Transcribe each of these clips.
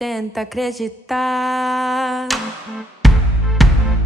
Tenta acreditar.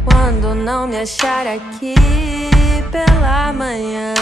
Quando não me achar aqui pela manhã,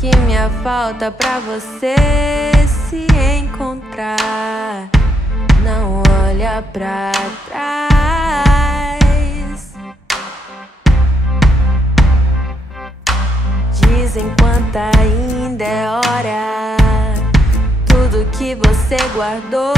que minha falta pra você se encontrar. Não olha pra trás. Dizem quanto ainda é hora que você guardou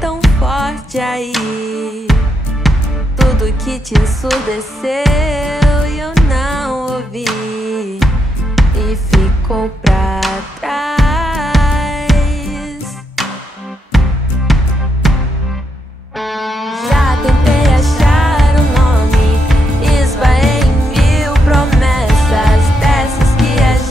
tão forte aí. Tudo que te ensurdeceu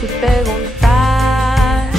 te perguntar.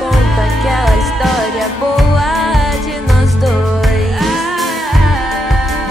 Conta aquela história boa de nós dois.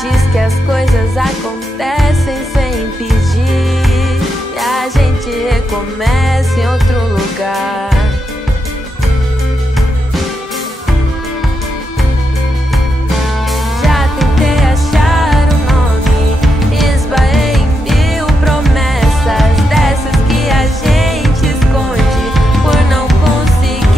Diz que as coisas acontecem sem pedir. E a gente recomeça em outro lugar.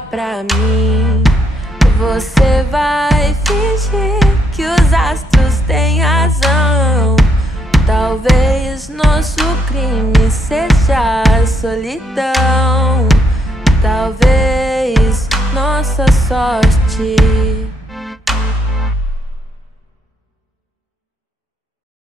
pra mim. Você vai fingir que os astros têm razão. Talvez nosso crime seja a solidão. Talvez nossa sorte.